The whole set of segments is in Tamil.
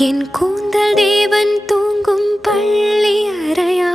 என் கூந்தல் தேவன் தூங்கும் பள்ளி அறையா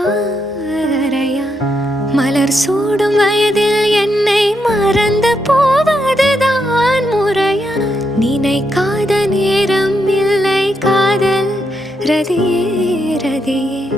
அறையா. மலர் சூடும் வயதில் என்னை மறந்து போவதுதான் முறையா. நினைக்காத நேரம் இல்லை காதல் ரதியே ரதியே.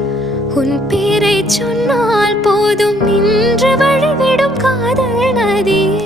உன் பேரை சொன்னால் போதும் நின்று வழிவிடும் காதல் நதியே.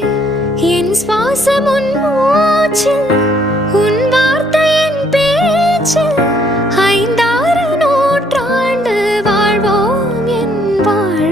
என் சுவாசம் உன் மூச்சில்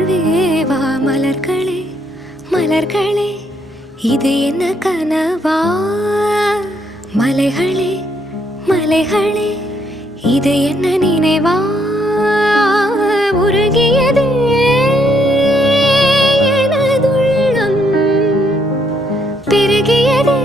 தேவா மலர்களே மலர்களே இது என்ன கனவா? மலைகளே மலைகளே இது என்ன நினைவா? உருகியதே எனதுள்ளம் பெருகியதே